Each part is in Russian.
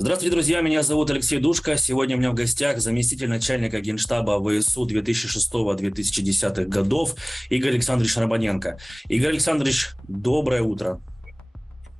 Здравствуйте, друзья. Меня зовут Алексей Душка. Сегодня у меня в гостях заместитель начальника Генштаба ВСУ 2006-2010 годов Игорь Александрович Рабаненко. Игорь Александрович, доброе утро.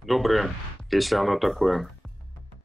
Доброе, если оно такое.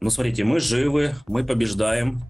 Ну, смотрите, мы живы, мы побеждаем.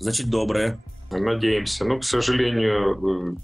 Значит, доброе. Надеемся. Но, к сожалению,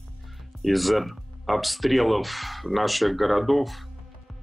э, из-за обстрелов наших городов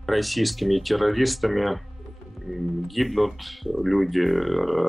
российскими террористами гибнут люди,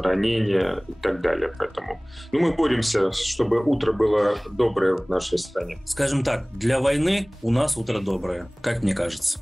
ранения и так далее. Поэтому ну, мы боремся, чтобы утро было доброе в нашей стране. Скажем так, для войны у нас утро доброе, как мне кажется.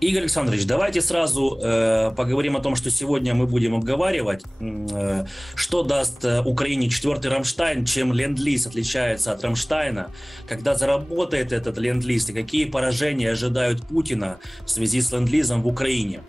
Игорь Александрович, давайте сразу э, поговорим о том, что сегодня мы будем обговаривать. Э, что даст э, Украине четвертый Рамштайн, чем Ленд-Лиз отличается от Рамштайна, когда заработает этот Ленд-Лиз и какие поражения ожидают Путина в связи с Ленд-Лизом в Украине.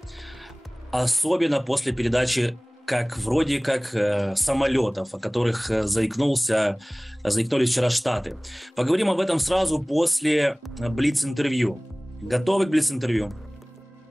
Особенно после передачи как вроде как э, самолетов, о которых э, заикнулся, заикнулись вчера Штаты. Поговорим об этом сразу после э, Блиц-интервью. Готовы к Блиц-интервью?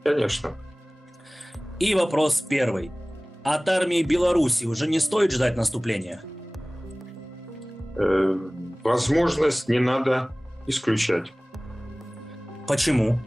Конечно. И вопрос первый. От армии Беларуси уже не стоит ждать наступления? Э, возможность не надо исключать. Почему?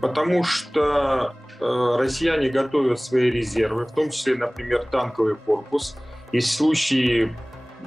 Потому что э, россияне готовят свои резервы, в том числе, например, танковый корпус. И в случае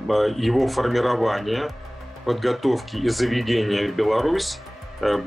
э, его формирования, подготовки и заведения в Беларусь,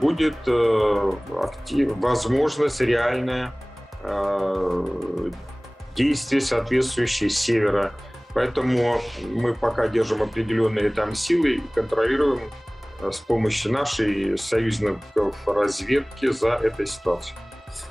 будет э, актив, возможность реальное э, действие, соответствующее севера. Поэтому мы пока держим определенные там силы и контролируем с помощью нашей союзников разведки за этой ситуацией.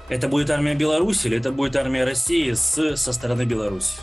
Это будет армия Беларуси или это будет армия России с, со стороны Беларуси?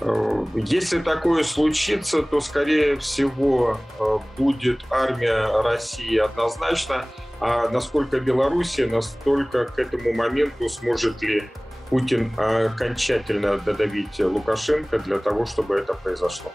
Э, если такое случится, то, скорее всего, э, будет армия России однозначно. А насколько Белоруссия, настолько к этому моменту сможет ли Путин окончательно додавить Лукашенко для того, чтобы это произошло.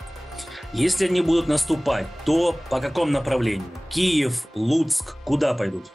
Если они будут наступать, то по какому направлению? Киев, Луцк, куда пойдут?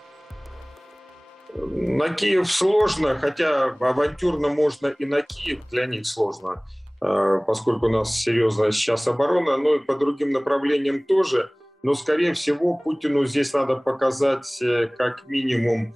На Киев сложно, хотя авантюрно можно и на Киев, для них сложно. Э, поскольку у нас серьезная сейчас оборона, но и по другим направлениям тоже. Но, скорее всего, Путину здесь надо показать э, как минимум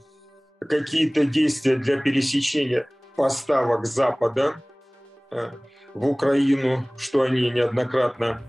какие-то действия для пересечения поставок Запада э, в Украину, что они неоднократно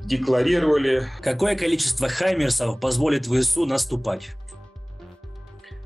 декларировали. Какое количество хаймерсов позволит ВСУ наступать?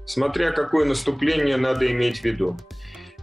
Смотря какое наступление надо иметь в виду.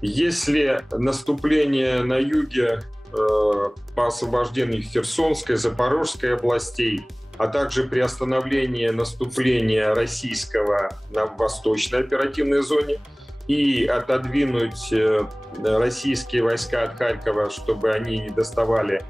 Если наступление на юге э, по освобождению Херсонской, Запорожской областей, а также приостановление наступления российского на восточной оперативной зоне и отодвинуть э, российские войска от Харькова, чтобы они не доставали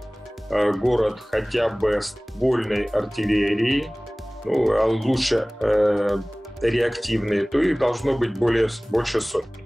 э, город хотя бы ствольной артиллерии, ну, а лучше э, реактивные, то их должно быть более, больше сотни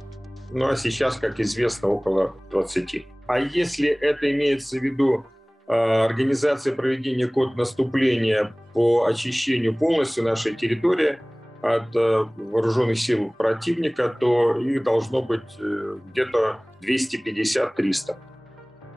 ну а сейчас, как известно, около 20. А если это имеется в виду э, организация проведения контрнаступления по очищению полностью нашей территории от э, вооруженных сил противника, то их должно быть э, где-то 250-300.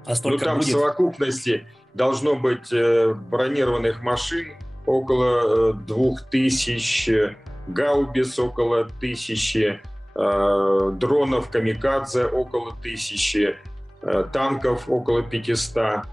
А ну, там будет? в совокупности должно быть бронированных машин около 2000, гаубиц около 1000, Э, дронов «Камикадзе» около тысячи, э, танков около 500.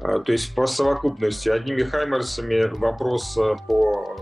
Э, то есть по совокупности одними «Хаймерсами» вопрос по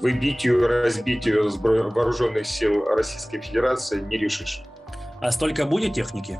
выбитию, разбитию вооруженных сил Российской Федерации не решишь. А столько будет техники?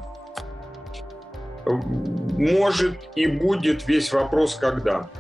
Может и будет весь вопрос, когда.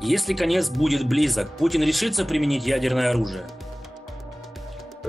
Если конец будет близок, Путин решится применить ядерное оружие?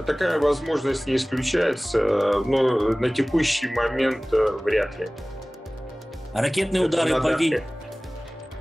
Такая возможность не исключается, но на текущий момент э, вряд ли. Ракетные это удары надо, по Ви...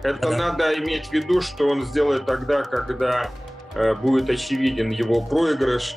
Это да. надо иметь в виду, что он сделает тогда, когда э, будет очевиден его проигрыш,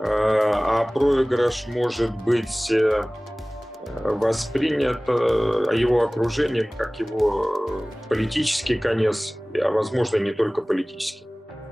э, а проигрыш может быть э, воспринят э, его окружением как его политический конец, а возможно не только политический.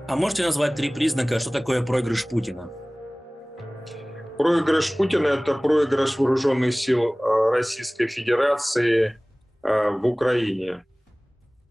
А можете назвать три признака, что такое проигрыш Путина? Проигрыш Путина – это проигрыш вооруженных сил Российской Федерации в Украине.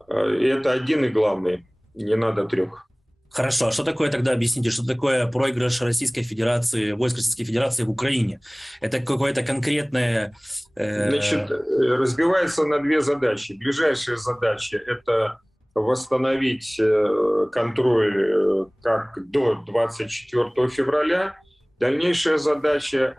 И это один и главный, не надо трех. Хорошо, а что такое тогда, объясните, что такое проигрыш Российской Федерации, войск Российской Федерации в Украине? Это какое-то конкретное... Э... Значит, э, разбивается на две задачи. Ближайшая задача – это восстановить э, контроль э, как до 24 февраля. Дальнейшая задача –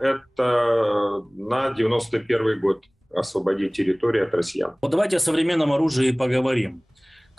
это на 91 год освободить территорию от россиян. Вот давайте о современном оружии поговорим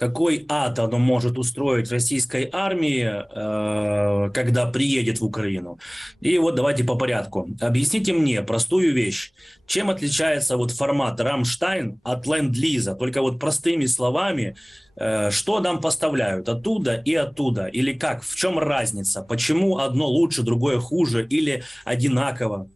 какой ад оно может устроить российской армии, э, когда приедет в Украину. И вот давайте по порядку. Объясните мне простую вещь. Чем отличается вот формат Рамштайн от Ленд-Лиза? Только вот простыми словами, э, что нам поставляют оттуда и оттуда? Или как? В чем разница? Почему одно лучше, другое хуже или одинаково?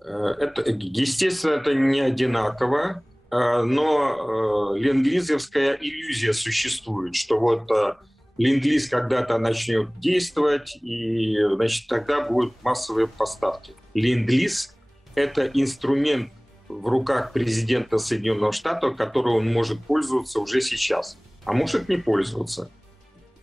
Э, это, естественно, это не одинаково. А, но э, ленд-лизовская иллюзия существует, что вот э, ленд-лиз когда-то начнет действовать, и значит, тогда будут массовые поставки. Ленд-лиз – это инструмент в руках президента Соединенных Штатов, которым он может пользоваться уже сейчас, а может не пользоваться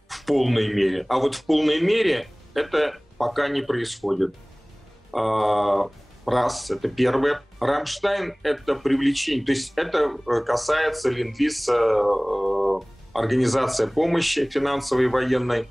в полной мере. А вот в полной мере это пока не происходит. А, раз, это первое. Рамштайн – это привлечение, то есть это э, касается Ленд-Лиза, э, организация помощи финансовой и военной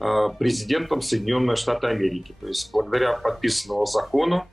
э, президентом Соединенных Штатов Америки. То есть благодаря подписанному закону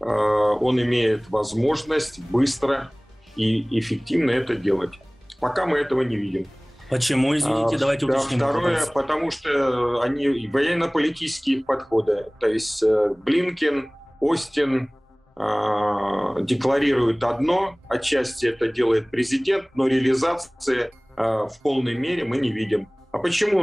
он имеет возможность быстро и эффективно это делать. Пока мы этого не видим. Почему, извините, а, давайте уточним. Второе, потому что они военно-политические подходы. То есть Блинкен, Остин э, декларируют одно, отчасти это делает президент, но реализации э, в полной мере мы не видим. А почему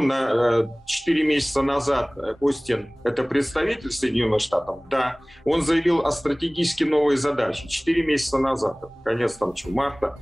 на 4 э, месяца назад Остин – это представитель Соединенных Штатов? Да, он заявил о стратегически новой задаче. 4 месяца назад, конец там, марта,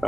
э,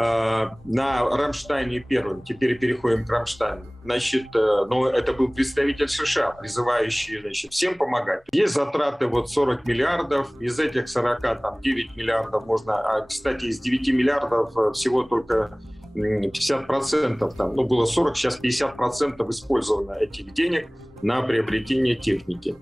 на Рамштайне первым, теперь переходим к Рамштайну. Значит, э, ну, это был представитель США, призывающий значит, всем помогать. Есть затраты вот 40 миллиардов, из этих 40 там 9 миллиардов можно, а, кстати, из 9 миллиардов всего только 50%, там, ну, было 40, сейчас 50% использовано этих денег на приобретение техники,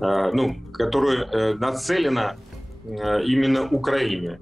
э, ну, которая э, нацелена э, именно Украине.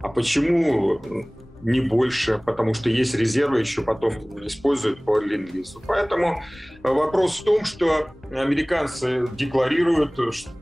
А почему не больше? Потому что есть резервы, еще потом используют по ленд Поэтому вопрос в том, что американцы декларируют,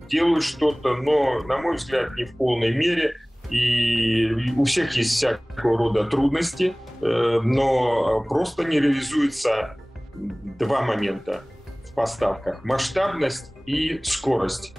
делают что-то, но, на мой взгляд, не в полной мере. И у всех есть всякого рода трудности – но просто не реализуется два момента в поставках. Масштабность и скорость.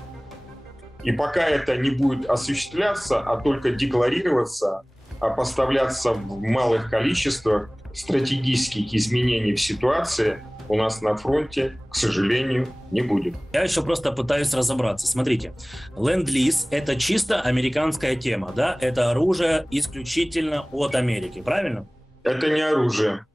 И пока это не будет осуществляться, а только декларироваться, а поставляться в малых количествах стратегических изменений в ситуации – у нас на фронте, к сожалению, не будет. Я еще просто пытаюсь разобраться. Смотрите, ленд-лиз – это чисто американская тема, да? Это оружие исключительно от Америки, правильно? Это не оружие.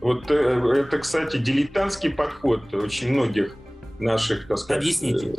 Вот э, это, кстати, дилетантский подход очень многих наших, так сказать... Объясните.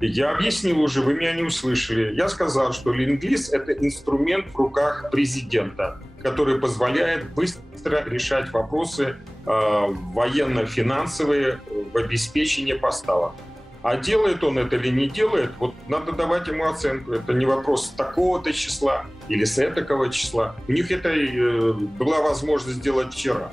Э, я объяснил уже, вы меня не услышали. Я сказал, что ленд-лиз – это инструмент в руках президента, который позволяет быстро решать вопросы э, военно-финансовые в обеспечении поставок. А делает он это или не делает, вот надо давать ему оценку. Это не вопрос такого-то числа или с этакого числа. У них это э, была возможность сделать вчера.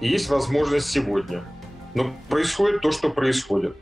И есть возможность сегодня. Но происходит то, что происходит.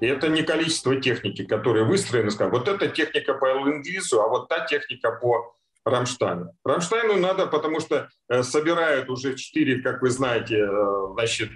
И это не количество техники, которая выстроена, скажем, вот эта техника по ленд а вот та техника по Рамштайну. Рамштайну надо, потому что э, собирают уже четыре, как вы знаете, э, значит,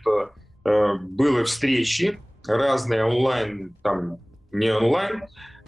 было встречи разные онлайн, там не онлайн,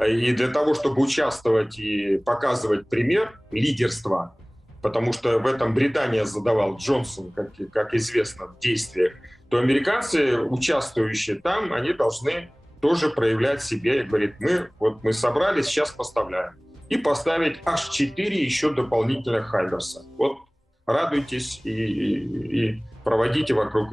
и для того, чтобы участвовать и показывать пример лидерства, потому что в этом Британия задавал Джонсон, как, как известно, в действиях, то американцы, участвующие там, они должны тоже проявлять себя и говорить, мы вот мы собрались, сейчас поставляем. И поставить аж 4 еще дополнительных Хайверса. Вот радуйтесь и, и, и проводите вокруг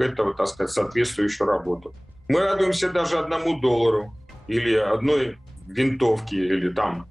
этого, так сказать, соответствующую работу. Мы радуемся даже одному доллару. или одной винтовки, или там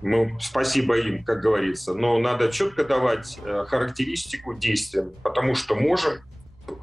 ну, спасибо им, как говорится, но надо четко давать э, характеристику действиям, потому что можем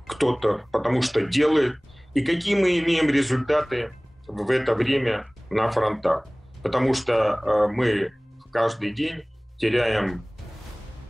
кто-то, потому что делает, и какие мы имеем результаты в это время на фронтах. Потому что э, мы каждый день теряем,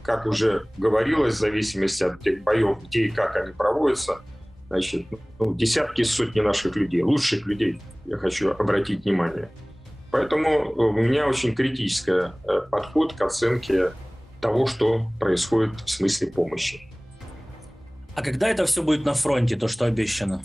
как уже говорилось, в зависимости от тех боев, где и как они проводятся, значит, ну, десятки, сотни наших людей, лучших людей, я хочу обратить внимание. Поэтому у меня очень критический э, подход к оценке того, что происходит в смысле помощи. А когда это все будет на фронте, то, что обещано?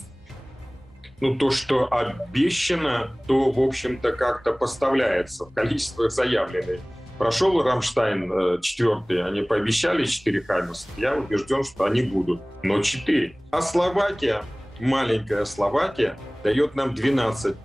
Ну, то, что обещано, то, в общем-то, как-то поставляется в количествах заявленных. Прошел Рамштайн 4, э, они пообещали 4 Хаймерса. Я убежден, что они будут, но 4. А Словакия, маленькая Словакия, дает нам 12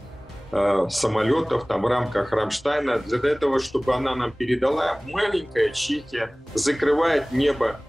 э, самолетов там, в рамках Рамштайна. Для этого, чтобы она нам передала, маленькая Чехия закрывает небо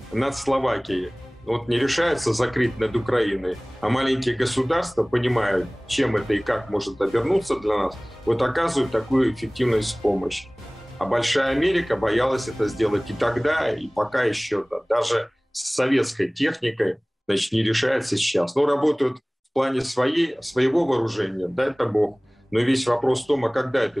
над Словакией. Вот не решается закрыть над Украиной, а маленькие государства, понимают, чем это и как может обернуться для нас, вот оказывают такую эффективность помощи. А Большая Америка боялась это сделать и тогда, и пока еще да, даже с советской техникой значит, не решается сейчас. Но работают в плане своей, своего вооружения, да, это Бог. Но весь вопрос в том, а когда это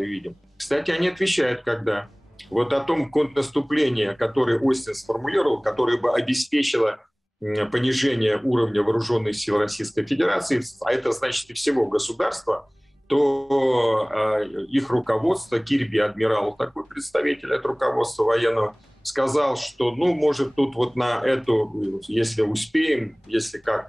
видим. Кстати, они отвечают, когда. Вот о том контрнаступлении, которое Остин сформулировал, которое бы обеспечило понижение уровня вооруженных сил Российской Федерации, а это значит и всего государства, то э, их руководство, Кирби адмирал, такой представитель от руководства военного, сказал, что, ну, может, тут вот на эту, если успеем, если как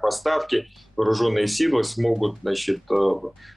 поставки, вооруженные силы смогут, значит, э,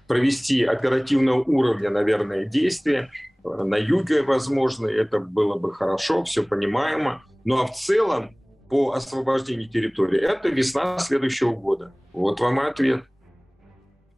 провести оперативного уровня, наверное, действия. На юге, возможно, это было бы хорошо, все понимаемо. Ну, а в целом, по освобождению территории, это весна следующего года. Вот вам и ответ.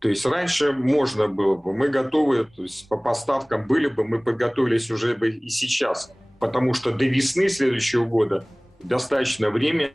То есть раньше можно было бы, мы готовы, то есть по поставкам были бы, мы подготовились уже бы и сейчас, потому что до весны следующего года достаточно время,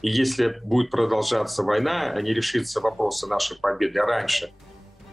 и если будет продолжаться война, а не решится вопросы нашей победы раньше,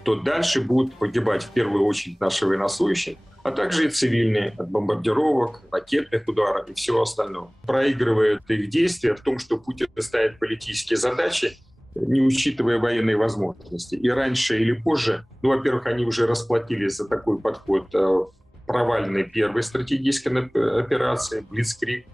то дальше будут погибать в первую очередь наши военнослужащие, а также и цивильные от бомбардировок, ракетных ударов и всего остального. Проигрывает их действия в том, что Путин ставит политические задачи, не учитывая военные возможности. И раньше или позже, ну, во-первых, они уже расплатились за такой подход э, провальной первой стратегической операции «Блицкрик»,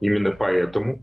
именно поэтому.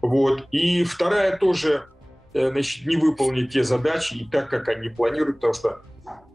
Вот. И вторая тоже, э, значит, не выполнить те задачи и так, как они планируют, потому что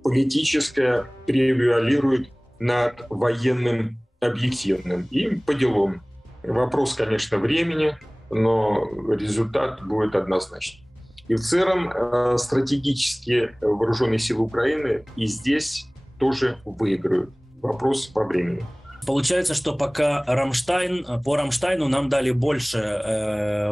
политическое превуалирует над военным объективным. И по делам. Вопрос, конечно, времени, но результат будет однозначный. И в целом э, стратегические вооруженные силы Украины и здесь тоже выиграют. Вопрос по времени. Получается, что пока Рамштайн, по Рамштайну нам дали больше э,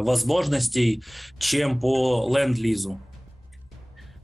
возможностей, чем по ленд-лизу.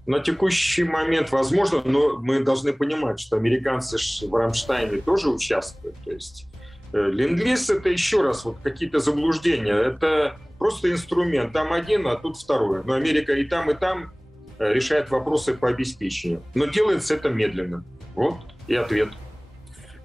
На текущий момент возможно, но мы должны понимать, что американцы в Рамштайне тоже участвуют. То есть э, ленд-лиз это еще раз вот какие-то заблуждения. Это просто инструмент. Там один, а тут второй. Но Америка и там, и там э, решает вопросы по обеспечению. Но делается это медленно. Вот и ответ.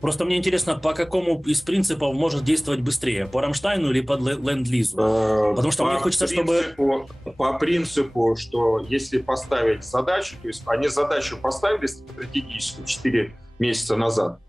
Просто мне интересно, по какому из принципов может действовать быстрее? По Рамштайну или под ленд-лизу? Э, Потому что по мне хочется, принципу, чтобы... По принципу, что если поставить задачу, то есть они задачу поставили стратегическую 4 месяца назад,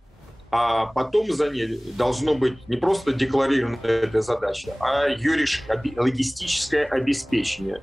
а потом за ней должно быть не просто декларирована эта задача, а ее реш... логистическое обеспечение.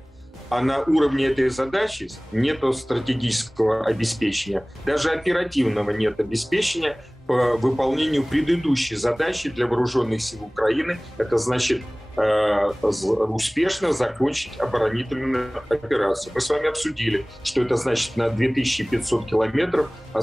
А на уровне этой задачи нет стратегического обеспечения, даже оперативного нет обеспечения по выполнению предыдущей задачи для вооруженных сил Украины. Это значит Э, успешно закончить оборонительную операцию. Мы с вами обсудили, что это значит на 2500 километров э,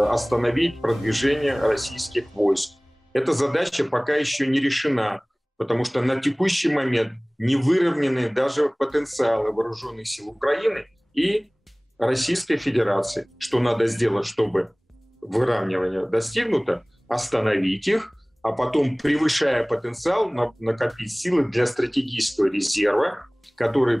остановить продвижение российских войск. Эта задача пока еще не решена, потому что на текущий момент не выровнены даже потенциалы вооруженных сил Украины и Российской Федерации. Что надо сделать, чтобы выравнивание достигнуто? Остановить их, а потом, превышая потенциал, накопить силы для стратегического резерва, который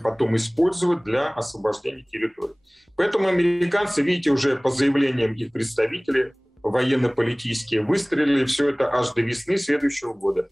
потом используют для освобождения территории. Поэтому американцы, видите, уже по заявлениям их представителей, военно-политические, выстрелили все это аж до весны следующего года.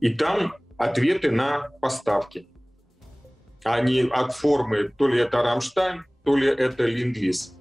И там ответы на поставки. Они от формы, то ли это Рамштайн, то ли это Ленд-Лиз.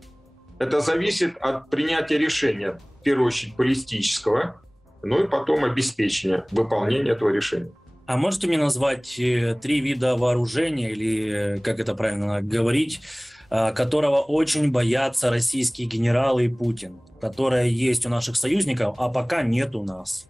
Это зависит от принятия решения, в первую очередь, политического, ну и потом обеспечения выполнения этого решения. А можете мне назвать э, три вида вооружения, или э, как это правильно говорить, э, которого очень боятся российские генералы и Путин, которое есть у наших союзников, а пока нет у нас?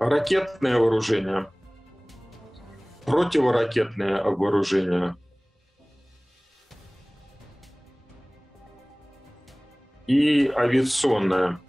Ракетное вооружение, противоракетное вооружение и авиационное.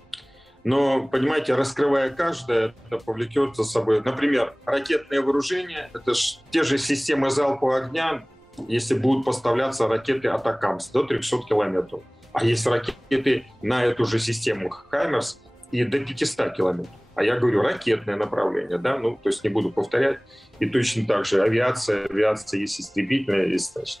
Но, понимаете, раскрывая каждое, это повлекет за собой. Например, ракетное вооружение — это ж те же системы залпового огня, если будут поставляться ракеты «Атакамс» до 300 километров. А есть ракеты на эту же систему «Хаймерс» и до 500 километров. А я говорю ракетное направление, да, ну, то есть не буду повторять. И точно так же авиация, авиация есть истребительная, есть, значит,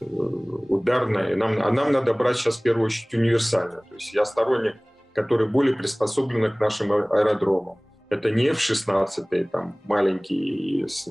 ударная. Нам, а нам надо брать сейчас в первую очередь универсальное. То есть я сторонник которые более приспособлены к нашим аэродромам. Это не F-16, там, маленький, с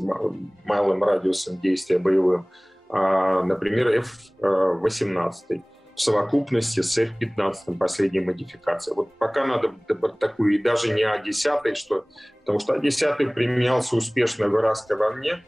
малым радиусом действия боевым, а, например, F-18 в совокупности с F-15 последней модификации. Вот пока надо такую, и даже не А-10, что, потому что А-10 применялся успешно в Иракской войне,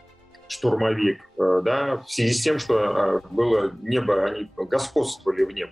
штурмовик, э, да, в связи с тем, что э, было небо, они господствовали в небе.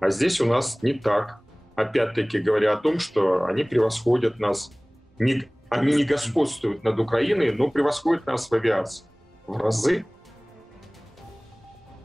А здесь у нас не так опять-таки говоря о том, что они превосходят нас, не, они не господствуют над Украиной, но превосходят нас в авиации в разы,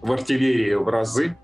в артиллерии в разы.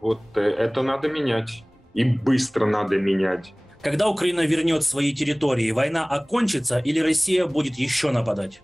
Вот э, это надо менять. И быстро надо менять. Когда Украина вернет свои территории, война окончится или Россия будет еще нападать?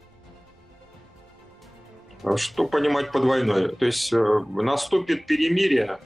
А что понимать под войной? То есть э, наступит перемирие,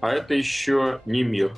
а это еще не мир.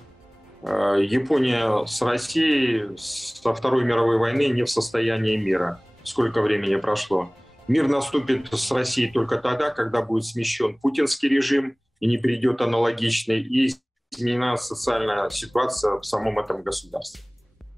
Э, Япония с Россией со Второй мировой войны не в состоянии мира. Сколько времени прошло? Мир наступит с Россией только тогда, когда будет смещен путинский режим и не придет аналогичный, и изменена социальная ситуация в самом этом государстве.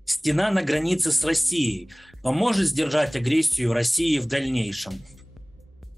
Стена на границе с Россией поможет сдержать агрессию России в дальнейшем?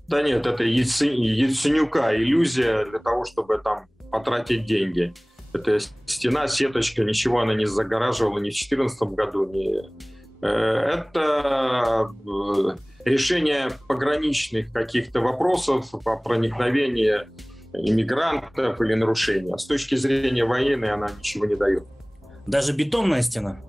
Да нет, это Яценюка иллюзия для того, чтобы там потратить деньги. Это стена, сеточка, ничего она не загораживала ни в 2014 году, ни... Э, это э, решение пограничных каких-то вопросов по проникновению иммигрантов или нарушения. С точки зрения военной она ничего не дает. Даже бетонная стена?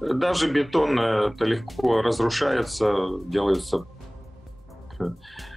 Даже бетонная это легко разрушается, делается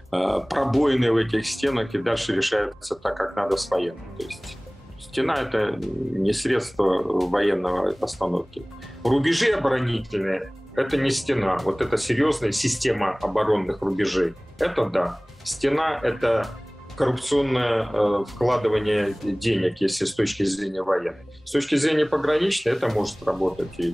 пробоины в этих стенах, и дальше решается так, как надо с военным. То есть стена — это не средство военного остановки. Рубежи оборонительные — это не стена. Вот это серьезная система оборонных рубежей. Это да. Стена — это коррупционное э, вкладывание денег, если с точки зрения военной. С точки зрения пограничной это может работать. И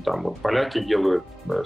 там вот поляки делают, э,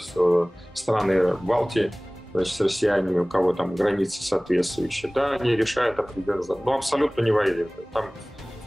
страны Балтии — значит, с россиянами, у кого там границы соответствующие, да, они решают определенно. Но ну, абсолютно не военные. Там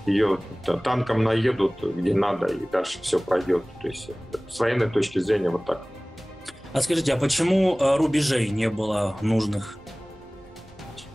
ее танком наедут где надо, и дальше все пройдет. То есть с военной точки зрения вот так. А скажите, а почему э, рубежей не было нужных?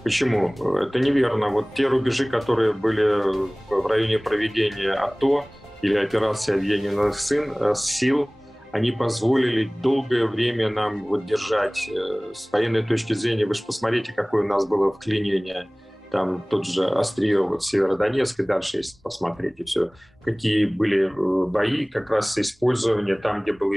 Почему? Это неверно. Вот те рубежи, которые были в районе проведения АТО или операции «Объединенных сын», сил, они позволили долгое время нам вот держать э, с военной точки зрения. Вы же посмотрите, какое у нас было вклинение. Там тот же Острие, вот Северодонецк и дальше, если посмотреть, и все. Какие были э, бои как раз с использованием, там, где было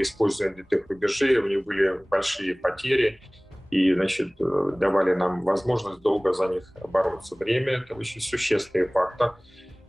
использование этих рубежей, у них были большие потери, и, значит, э, давали нам возможность долго за них бороться. Время — это очень существенный фактор.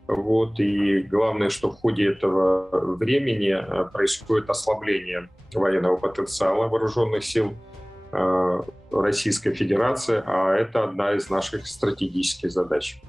Вот, и главное, что в ходе этого времени э, происходит ослабление военного потенциала вооруженных сил э, Российской Федерации, а это одна из наших стратегических задач.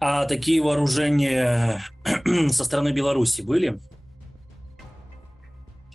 А такие вооружения со стороны Беларуси были?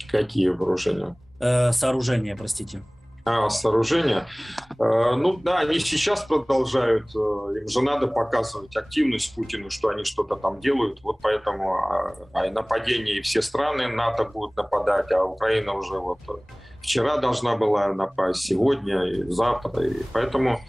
Какие вооружения? Э, сооружения, простите. А, сооружения. Э, ну да, они сейчас продолжают. Э, им же надо показывать активность Путину, что они что-то там делают. Вот поэтому а, а нападение все страны НАТО будут нападать, а Украина уже вот вчера должна была напасть, сегодня и завтра. И поэтому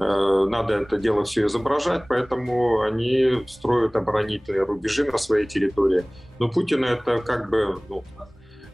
э, надо это дело все изображать, поэтому они строят оборонительные рубежи на своей территории. Но Путина это как бы ну,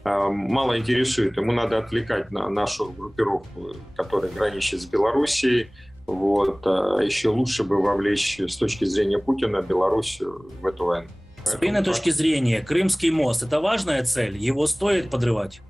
мало интересует. Ему надо отвлекать на нашу группировку, которая граничит с Белоруссией. Вот. А еще лучше бы вовлечь с точки зрения Путина Белоруссию в эту войну. С военной точки зрения, Крымский мост – это важная цель? Его стоит подрывать?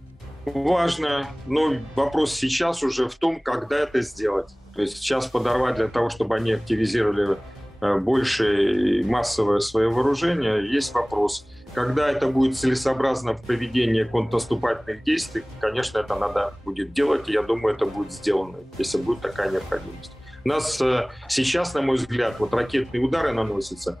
Важно, но вопрос сейчас уже в том, когда это сделать. То есть сейчас подорвать для того, чтобы они активизировали э, больше массовое свое вооружение, есть вопрос. Когда это будет целесообразно в проведении контрнаступательных действий, конечно, это надо будет делать, и я думаю, это будет сделано, если будет такая необходимость. У нас э, сейчас, на мой взгляд, вот ракетные удары наносятся,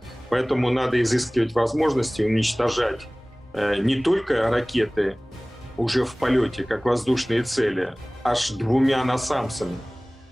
поэтому надо изыскивать возможности уничтожать э, не только ракеты уже в полете, как воздушные цели, аж двумя насамсами,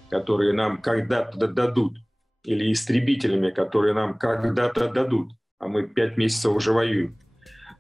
которые нам когда-то дадут, или истребителями, которые нам когда-то дадут, а мы пять месяцев уже воюем.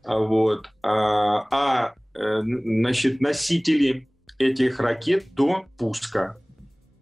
А вот. А, а э, значит, носители этих ракет до пуска.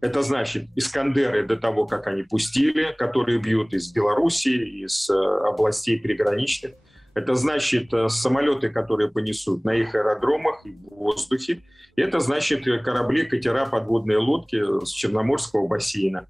Это значит Искандеры до того, как они пустили, которые бьют из Белоруссии, из э, областей приграничных. Это значит э, самолеты, которые понесут на их аэродромах и в воздухе. Это значит корабли, катера, подводные лодки с Черноморского бассейна.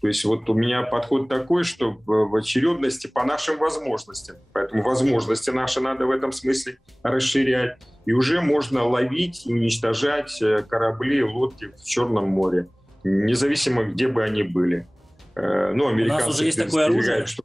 То есть вот у меня подход такой, что в очередности по нашим возможностям. Поэтому возможности наши надо в этом смысле расширять. И уже можно ловить и уничтожать э, корабли и лодки в Черном море, независимо где бы они были. Э, ну, американцы У нас уже есть такое оружие? Что,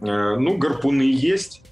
э, ну, гарпуны есть,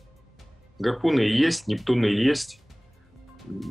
гарпуны есть, нептуны есть.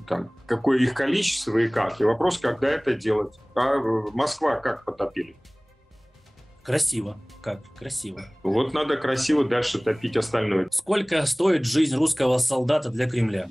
Там, какое их количество и как. И вопрос, когда это делать. А Москва как потопили? Красиво. Как? Красиво. Вот надо красиво дальше топить остальное. Сколько стоит жизнь русского солдата для Кремля?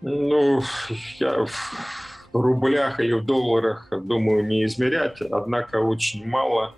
Ну, я в рублях или в долларах, думаю, не измерять, однако очень мало,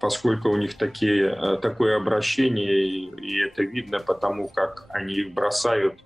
поскольку у них такие, э, такое обращение, и это видно потому, как они их бросают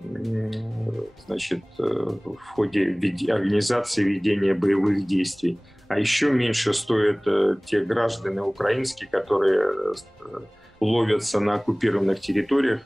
значит, э, в ходе организации ведения боевых действий. А еще меньше стоят э, те граждане украинские, которые э, ловятся на оккупированных территориях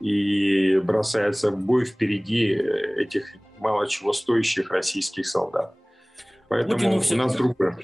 и бросаются в бой впереди этих мало чего стоящих российских солдат. Поэтому у нас другое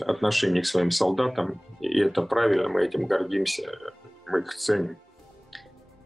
отношение к своим солдатам, и это правильно, мы этим гордимся, мы их ценим.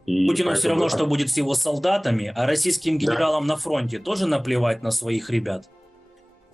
И Путину поэтому... все равно, что будет с его солдатами, а российским генералам да. на фронте тоже наплевать на своих ребят?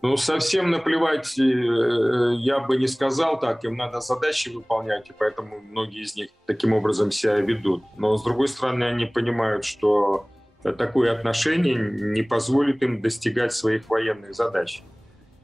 Ну, совсем наплевать э, э, я бы не сказал так. Им надо задачи выполнять, и поэтому многие из них таким образом себя ведут. Но, с другой стороны, они понимают, что такое отношение не позволит им достигать своих военных задач.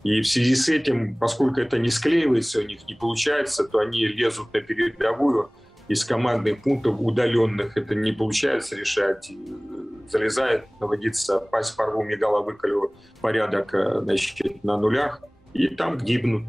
И в связи с этим, поскольку это не склеивается, у них не получается, то они лезут на передовую, из командных пунктов удаленных это не получается решать. Залезает, наводится пасть по рву, мигала, выколю порядок э, значит, на нулях, и там гибнут.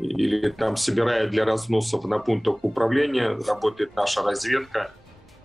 Или там собирая для разносов на пунктах управления, работает наша разведка,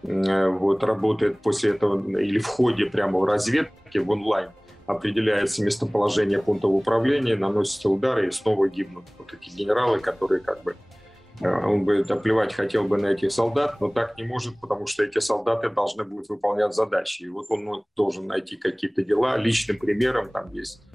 э, вот работает после этого или в ходе прямо в разведке, в онлайн, определяется местоположение пунктов управления, наносятся удары и снова гибнут вот эти генералы, которые как бы Э, он бы наплевать хотел бы на этих солдат, но так не может, потому что эти солдаты должны будут выполнять задачи. И вот он должен найти какие-то дела. Личным примером там есть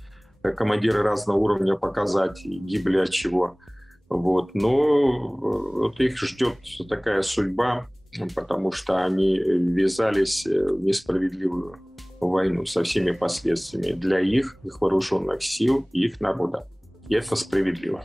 э, командиры разного уровня показать, гибли от чего. Вот. Но э, вот их ждет такая судьба, потому что они ввязались в несправедливую войну со всеми последствиями для их, их вооруженных сил и их народа. И это справедливо.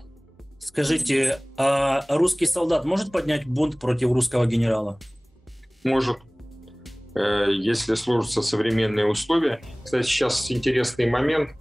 Скажите, а русский солдат может поднять бунт против русского генерала? Может. Э, если сложатся современные условия. Кстати, сейчас интересный момент.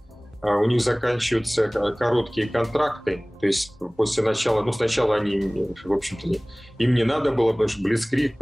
а, у них заканчиваются короткие контракты, то есть после начала, ну сначала они, в общем-то, им не надо было, потому что Блицкрик,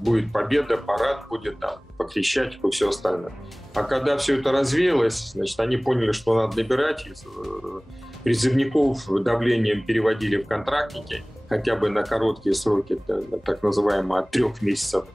будет победа, парад будет там, по Крещатику, все остальное. А когда все это развеялось, значит, они поняли, что надо набирать, э, призывников давлением переводили в контрактники, хотя бы на короткие сроки, так называемые от трех месяцев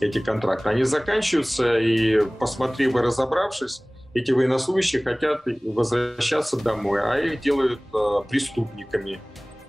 эти контракты. Они заканчиваются, и посмотрев и разобравшись, эти военнослужащие хотят возвращаться домой, а их делают э, преступниками,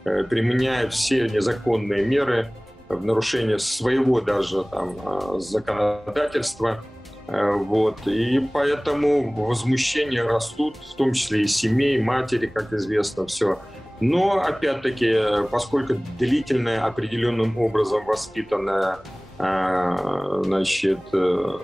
э, применяя все незаконные меры в нарушение своего даже там, э, законодательства. Э, вот. И поэтому возмущения растут, в том числе и семей, матери, как известно, все. Но, опять-таки, поскольку длительная, определенным образом воспитанная э, значит, э,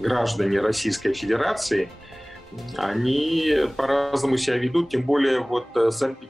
граждане Российской Федерации, они по-разному себя ведут, тем более вот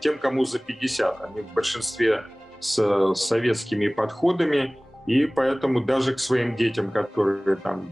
тем, кому за 50. Они в большинстве с советскими подходами, и поэтому даже к своим детям, которые там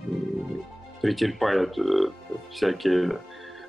претерпают э, всякие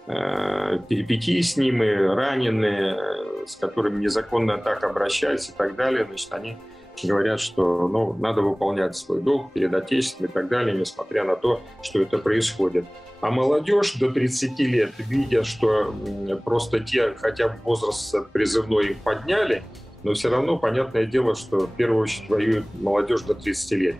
э, перипетии с ними, раненые, с которыми незаконно так обращаются и так далее, значит, они говорят, что ну, надо выполнять свой долг перед Отечеством и так далее, несмотря на то, что это происходит. А молодежь до 30 лет, видя, что просто те хотя бы возраст призывной их подняли, но все равно понятное дело, что в первую очередь воюет молодежь до 30 лет.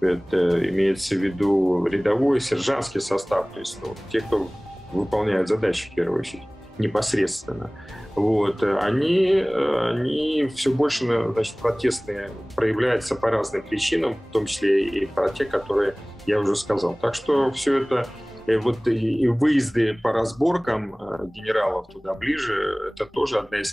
Это имеется в виду рядовой, сержантский состав, то есть ну, те, кто выполняет задачи в первую очередь непосредственно вот, они, они все больше значит, протестные проявляются по разным причинам, в том числе и про те, которые я уже сказал. Так что все это вот и выезды по разборкам э, генералов туда ближе, это тоже одна из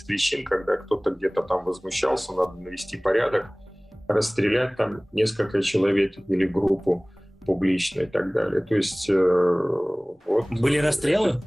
причин, когда кто-то где-то там возмущался, надо навести порядок, расстрелять там несколько человек или группу публично и так далее. То есть э, вот... Были расстрелы?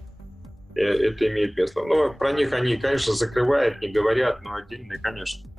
Э, это имеет место. Но про них они, конечно, закрывают, не говорят, но отдельные, конечно.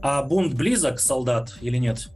А бунт близок, солдат, или нет?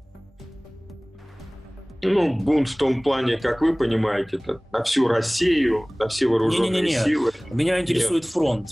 Ну, бунт в том плане, как вы понимаете, это на всю Россию, на все вооруженные не, не, не, силы. Меня интересует Нет. фронт.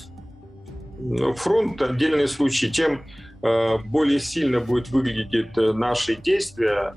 Ну, фронт – отдельный случай. Чем э, более сильно будет выглядеть наши действия,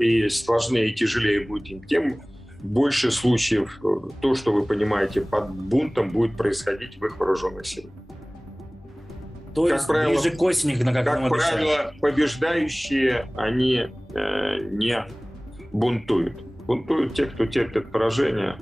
и, и сложнее и тяжелее будет им, тем больше случаев, э, то, что вы понимаете, под бунтом будет происходить в их вооруженных силах. То как есть правило, ближе к осени, на как, как правило, побеждающие, они э, не бунтуют. Бунтуют те, кто терпит поражение,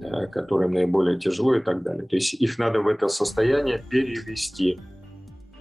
э, которым наиболее тяжело и так далее. То есть их надо в это состояние перевести.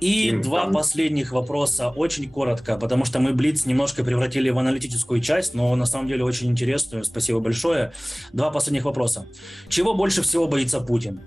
И Им два там... последних вопроса, очень коротко, потому что мы Блиц немножко превратили в аналитическую часть, но на самом деле очень интересную. Спасибо большое. Два последних вопроса. Чего больше всего боится Путин?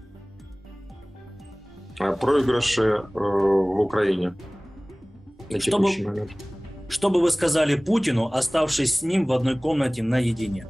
А проигрыши э, в Украине на Чтобы... момент. Что бы вы сказали Путину, оставшись с ним в одной комнате наедине?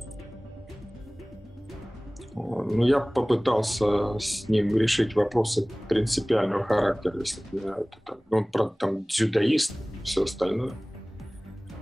Ну, я попытался с ним решить вопросы принципиального характера, если это, там, ну, он, правда, там дзюдоист, все остальное.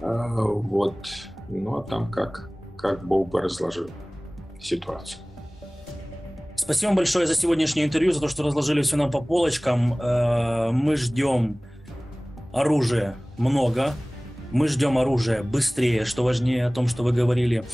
А, вот. Ну, а там как, как Бог бы разложил ситуацию. Спасибо вам большое за сегодняшнее интервью, за то, что разложили все нам по полочкам. Э, мы ждем оружия много, мы ждем оружия быстрее, что важнее о том, что вы говорили.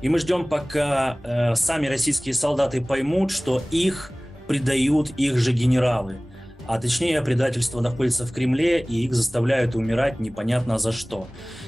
И мы ждем, пока э, сами российские солдаты поймут, что их предают их же генералы. А точнее, предательство находится в Кремле, и их заставляют умирать непонятно за что.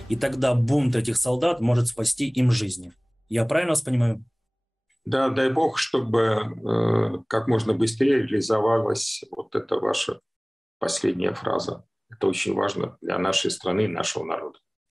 И тогда бунт этих солдат может спасти им жизни. Я правильно вас понимаю? Да, дай бог, чтобы э, как можно быстрее реализовалась вот эта ваша последняя фраза. Это очень важно для нашей страны и нашего народа.